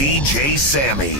DJ Sammy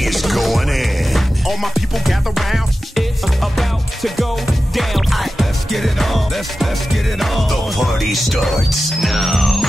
is going in. All my people gather round. It's about to go down. Right. let's get it on. Let's let's get it on. The party starts now.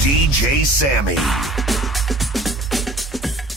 DJ Sammy.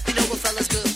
You know what fella's good.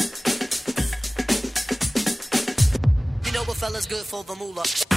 You know what fella's good for the moolah.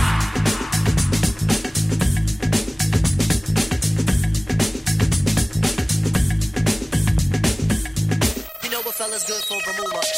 Well, it's good for the Vermouth.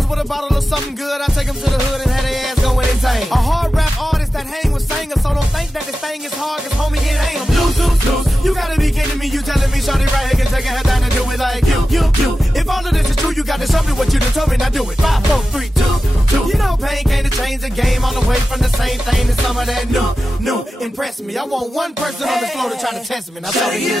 tried to show me what you done told me, now do it. Five, four, three, two, two. You know pain can't change the game, all the way from the same thing to some of that new, new. Impress me. I want one person on the floor to try to test me. Now show me you.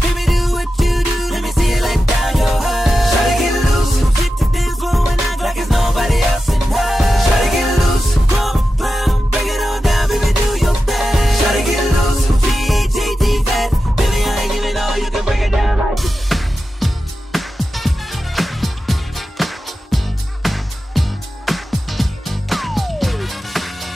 Baby, do what you do. Let me see you let down your heart.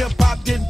hip hop didn't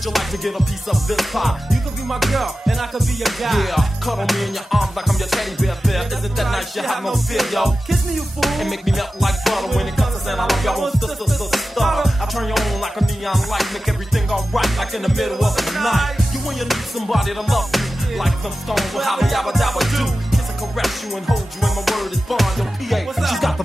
would you like to get a piece of this pie? You could be my girl, and I could be your guy. Yeah, cuddle me in your arms like I'm your teddy bear Isn't that nice? You have no fear, yo. Kiss me, you fool. And make me melt like butter when it comes to saying I love y'all one sister, sister, star. I turn you on like a neon light, make everything alright like in the middle of the night. You when you need somebody to love you, like some stones will have a yabba dabba do. Kiss and caress you and hold you, and my word is bond. Yo, PA, she's got the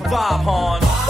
vibe, hon.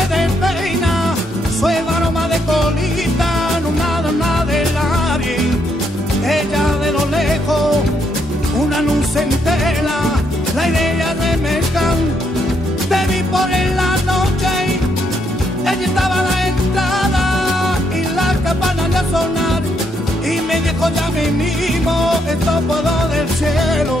Puedo del cielo.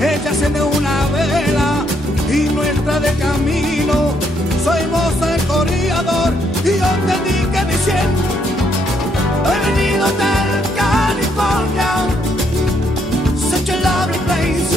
Ella enciende una vela y nuestra de camino. Soy voz el corredor y yo te dije diciendo, he venido del California. Such a lovely place,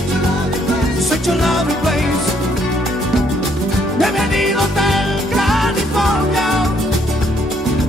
such a lovely place. He venido del California.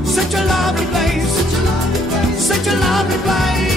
Such a lovely place, such a lovely place.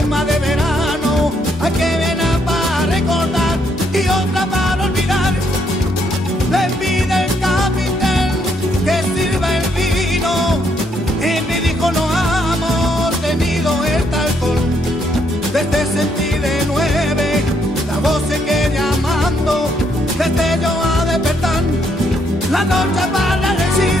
Noche para decir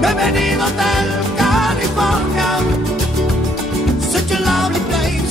bienvenido del California. Such a lovely place.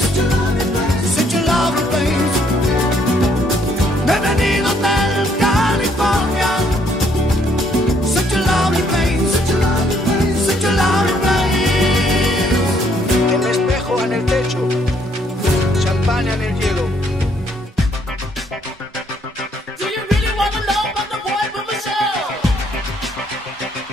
Such a lovely place. Bienvenido del California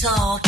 talk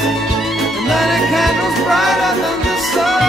And then candle's brighter than the sun.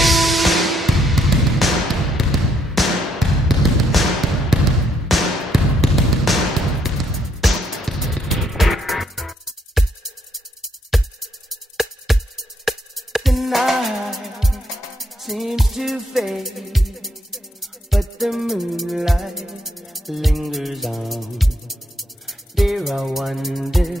wonder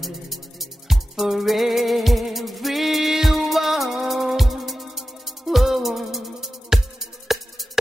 for everyone. The oh,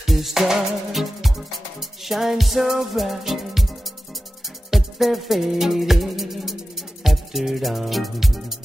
oh. stars shine so bright, but they're fading after dawn.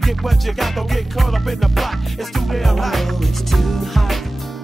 Get what you got, don't get caught up in the plot. It's too damn hot. Oh, it's too hot,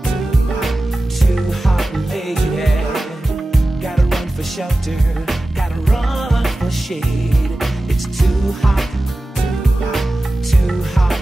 too hot, too hot, lady. Gotta run for shelter, gotta run for shade. It's too hot, too hot, too hot.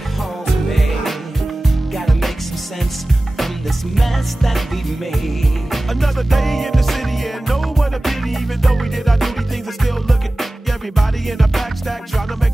Gotta make some sense from this mess that we made. Another day in the city and no one to pity, even though we did our duty, things are still looking. Everybody in a backstack trying to make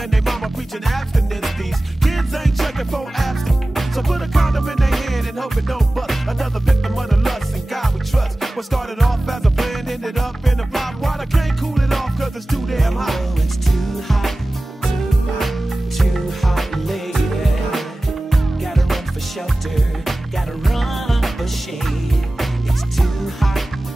and their mama preaching abstinence. These kids ain't checking for abstinence. So put a condom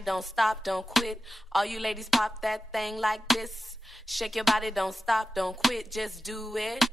don't stop, don't quit. All you ladies pop that thing like this. Shake your body, don't stop, don't quit. Just do it,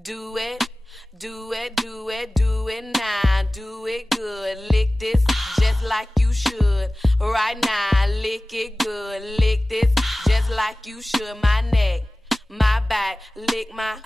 do it, do it, do it, do it now. Do it good. Lick this just like you should. Right now, lick it good. Lick this just like you should. My neck, my back, lick my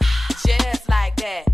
just like that.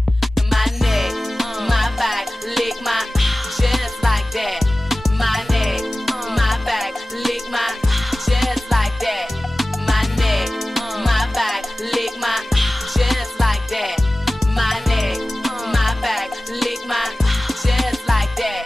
My neck, my back, lick my just like that. My my back, lick my just like that. My neck, my back, lick my just like that. My neck, my back, lick my just like that.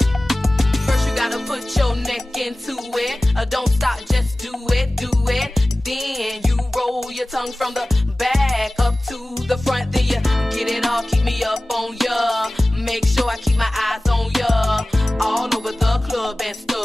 First you gotta put your neck into it. Uh, don't stop, just do it, do it. Then you roll your tongue from the back up to the front. Then you get it all, keep me up on ya. Make sure I keep my eyes on ya. All over the club and stuff.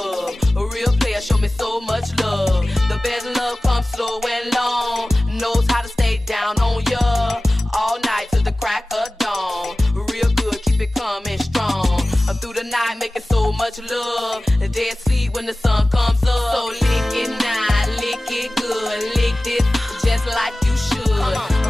Much love. Dead sleep when the sun comes up. So lick it now, lick it good, lick this just like you should.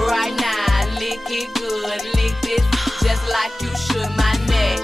Right now, lick it good, lick this just like you should. My neck,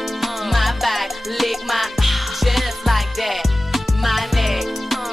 my back, lick my just like that. My neck,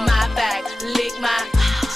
my back, lick my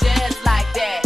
just like that.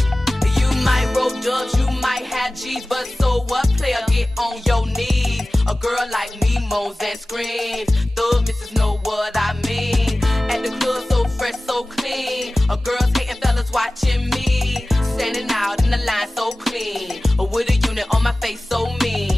You might roll dubs, you might have G's, but so what? Player, get on your knees. A girl like me moans and screams. Thug missus know what I mean. At the club, so fresh, so clean. A girl's hating fellas watching me. Standing out in the line, so clean. With a unit on my face, so mean.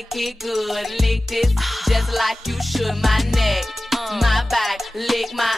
Lick it good, lick this just like you should. My neck, uh. my back, lick my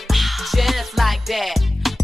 just like that.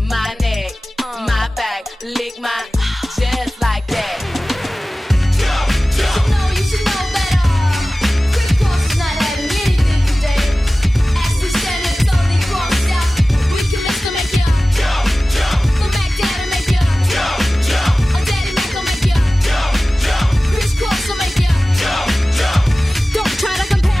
My neck, uh. my back, lick my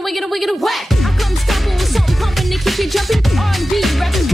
wiggle, wiggle, wiggle, whack. I come stopping with something pumping to keep you jumping. R&B rapping.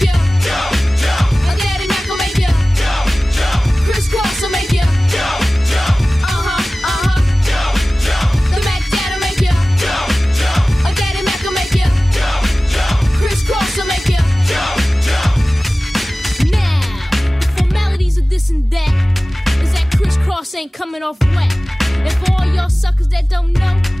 That don't know,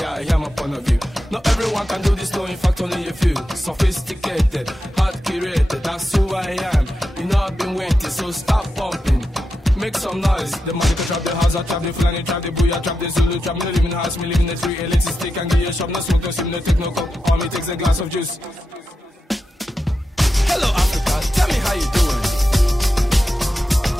yeah, yeah.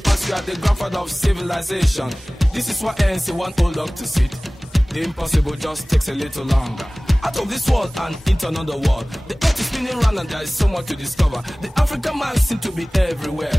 Past, you are the grandfather of civilization. This is what ANC want old dog to sit. The impossible just takes a little longer. Out of this world and into another world. The earth is spinning round and there is so much to discover. The African man seems to be everywhere.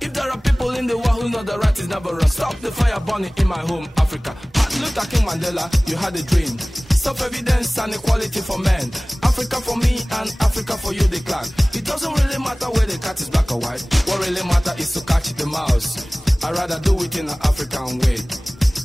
If there are people in the world who know the right is never wrong, stop the fire burning in my home, Africa. Martin Luther King Mandela, you had a dream. Self-evidence and equality for men. Africa for me and Africa for you, the clan. It doesn't really matter where the cat is black or white. What really matters is to catch the mouse. I'd rather do it in an African way.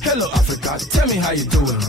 Hello, Africa. Tell me how you doing.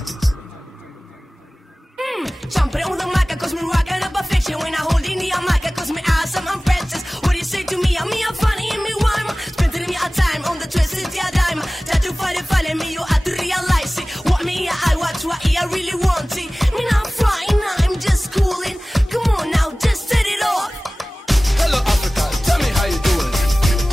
Mm. Jumping on the mic, cause me rocking up a fiction when I hold in the mic, cause me awesome, I'm princess. What do you say to me? I'm me,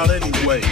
out anyway,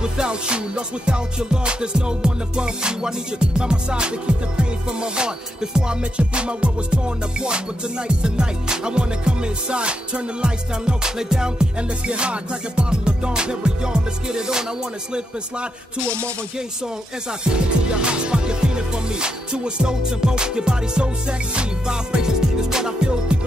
without you. Lost without your love, there's no one above you. I need you by my side to keep the pain from my heart. Before I met you, boo, my world was torn apart. But tonight, tonight, I wanna come inside. Turn the lights down low, lay down, and let's get high. Crack a bottle of Dom Perignon, let's get it on. I wanna slip and slide to a Marvin Gaye song as I into your hot spot. You're feeling for me to a slow tempo. Your body so sexy, vibrations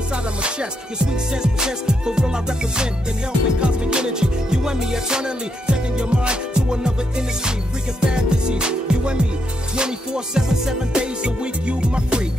inside of my chest. Your sweet sense presents for real. I represent in health and cosmic energy. You and me eternally taking your mind to another industry, freaking fantasies. You and me, 24 7, 7 days a week. You my freak.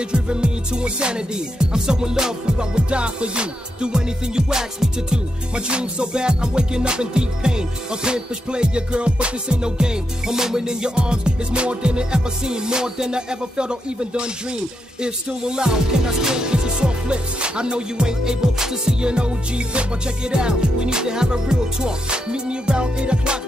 It driven me to insanity. I'm so in love, who I would die for you. Do anything you ask me to do. My dream's so bad, I'm waking up in deep pain. A pimpish play your girl, but this ain't no game. A moment in your arms is more than I ever seen, more than I ever felt or even done dream. If still allowed, can I still kiss your soft lips? I know you ain't able to see an OG clip, but check it out. We need to have a real talk. Meet me around 8 o'clock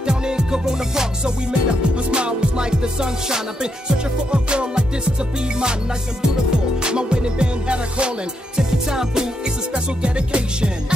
Corona Park. So we met up, her smile was like the sunshine. I've been searching for a girl like this to be mine, nice and beautiful. My wedding band had a calling. Take your time, boo, it's a special dedication.